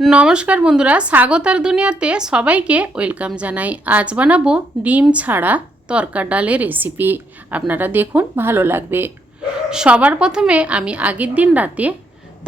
নমস্কার বন্ধুরা, স্বাগতার দুনিয়াতে সবাইকে ওয়েলকাম জানাই। আজ বানাবো ডিম ছাড়া তরকার ডালের রেসিপি। আপনারা দেখুন, ভালো লাগবে। সবার প্রথমে আমি আগের দিন রাতে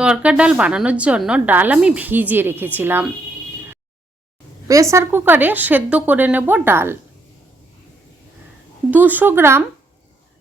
তরকার ডাল বানানোর জন্য ডাল আমি ভিজিয়ে রেখেছিলাম। প্রেসার কুকারে সেদ্ধ করে নেব ডাল। দুশো গ্রাম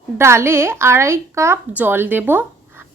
ডালে আড়াই কাপ জল দেব।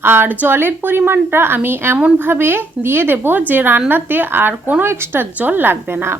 আর জলের পরিমাণটা আমি এমনভাবে দিয়ে দেব যে রান্নাতে আর কোনো এক্সট্রা জল লাগবে না।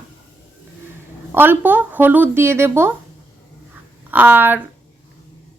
অল্প হলুদ দিয়ে দেব আর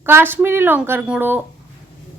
কাশ্মীরি লঙ্কার গুঁড়ো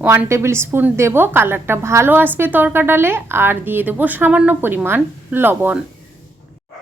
ওয়ান টেবিল স্পুন দেব কালারটা ভালো আসবে তরকা ডালে, আর দিয়ে দেব সামান্য পরিমাণ লবণ।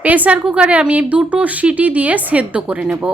প্রেসার কুকারে আমি দুটো সিটি দিয়ে সেদ্ধ করে নেব।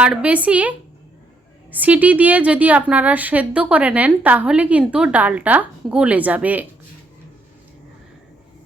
আর বেশি সিটি দিয়ে যদি আপনারা সেদ্ধ করে নেন, তাহলে কিন্তু ডালটা গলে যাবে।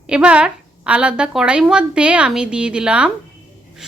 এবার আলাদা কড়াই মধ্যে আমি দিয়ে দিলাম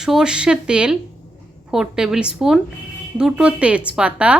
সর্ষে তেল, ফোর টেবিল স্পুন, দুটো তেজপাতা,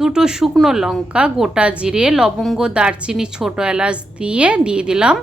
দুটো শুকনো লঙ্কা, গোটা জিরে, লবঙ্গ, দারচিনি, ছোটো এলাচ দিয়ে দিয়ে দিলাম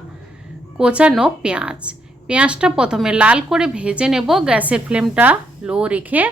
কোচানো পেঁয়াজ। পেঁয়াজটা প্রথমে লাল করে ভেজে নেব, গ্যাসের ফ্লেমটা লো রেখে।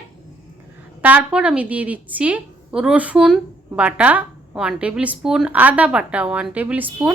তারপর আমি দিয়ে দিচ্ছি রসুন বাটা ওয়ান টেবিল স্পুন আদা বাটা ওয়ান টেবিল স্পুন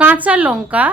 কাঁচা লঙ্কা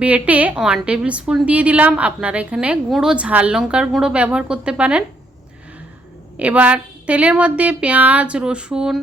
বেটে ওয়ান টেবিল স্পুন দিয়ে দিলাম। আপনারা এখানে গুঁড়ো, ঝাল লঙ্কার গুঁড়ো ব্যবহার করতে পারেন। এবার তেলের মধ্যে পেঁয়াজ, রসুন,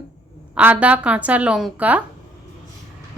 আদা, কাঁচা লঙ্কা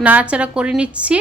নাড়াচাড়া করে নিচ্ছি,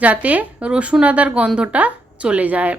যাতে রসুন আদার গন্ধটা চলে যায়।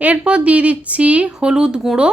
এরপর দিয়ে দিচ্ছি হলুদ গুঁড়ো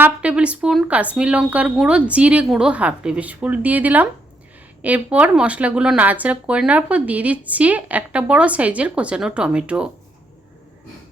হাফ টেবিল স্পুন কাশ্মীর লঙ্কার গুঁড়ো, জিরে গুঁড়ো হাফ টেবিল স্পুন দিয়ে দিলাম। এরপর মশলাগুলো নাচড়া করে নেওয়ার পর দিয়ে দিচ্ছি একটা বড় সাইজের কোচানো টমেটো।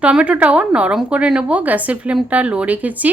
টমেটোটাও নরম করে নেব, গ্যাসের ফ্লেমটা লো রেখেছি।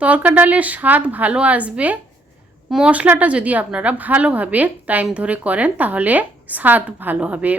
তরকা ডালের স্বাদ ভালো আসবে। মশলাটা যদি আপনারা ভালোভাবে টাইম ধরে করেন তাহলে স্বাদ ভালো হবে।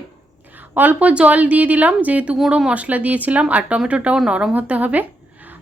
অল্প জল দিয়ে দিলাম, যেহেতু গুঁড়ো মশলা দিয়েছিলাম, আর টমেটোটাও নরম হতে হবে।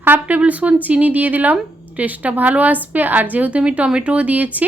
হাফ টেবিল স্পুন চিনি দিয়ে দিলাম। টেস্টটা ভালো আসবে। আর যেহেতু আমি টমেটোও দিয়েছি,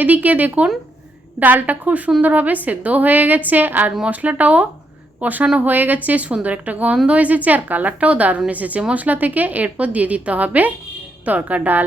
এদিকে দেখুন, ডালটা খুব সুন্দরভাবে সেদ্ধ হয়ে গেছে। আর মশলাটাও কষানো হয়ে গেছে, সুন্দর একটা গন্ধ এসেছে, আর কালারটাও দারুণ এসেছে। মশলা থেকে এরপর দিয়ে দিতে হবে তরকা ডাল।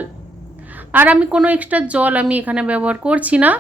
আর আমি কোনো এক্সট্রা জল আমি এখানে ব্যবহার করছি না।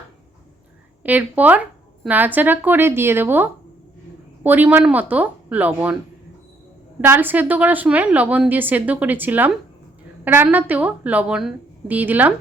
এরপর নাড়াচাড়া করে দিয়ে দেব পরিমাণ মতো লবণ। ডাল সেদ্ধ করার সময় লবণ দিয়ে সেদ্ধ করেছিলাম। রান্নাতেও লবণ দিয়ে দিলাম।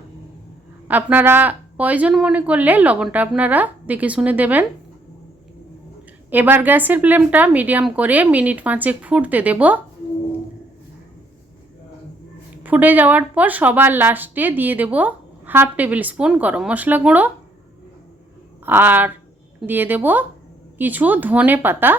আপনারা প্রয়োজন মনে করলে লবণটা আপনারা দেখে শুনে দেবেন। এবার গ্যাসের ফ্লেমটা মিডিয়াম করে মিনিট পাঁচেক ফুটতে দেব। ফুটে যাওয়ার পর সবার লাস্টে দিয়ে দেব হাফ টেবিল স্পুন গরম মশলা গুঁড়ো। আর দিয়ে দেব কিছু ধনে পাতা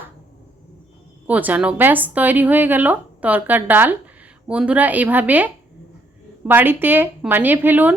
কোচানো। ব্যাস, তৈরি হয়ে গেল তরকার ডাল। বন্ধুরা, এভাবে বাড়িতে বানিয়ে ফেলুন।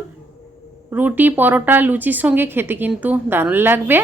রুটি, পরোটা, লুচির সঙ্গে খেতে কিন্তু দারুণ লাগবে।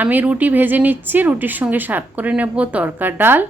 আমি রুটি ভেজে নিচ্ছি, রুটির সঙ্গে সার্ভ করে নেব তরকার ডাল।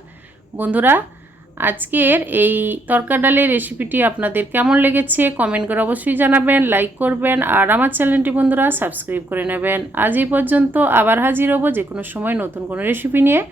বন্ধুরা, আজকের এই তরকার ডালের রেসিপিটি আপনাদের কেমন লেগেছে কমেন্ট করে অবশ্যই জানাবেন, লাইক করবেন আর আমার চ্যানেলটি বন্ধুরা সাবস্ক্রাইব করে নেবেন। আজ এই পর্যন্ত আবার হাজির হব যে কোনো সময় নতুন কোনো রেসিপি নিয়ে।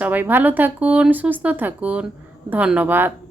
সবাই ভালো থাকুন, সুস্থ থাকুন। ধন্যবাদ।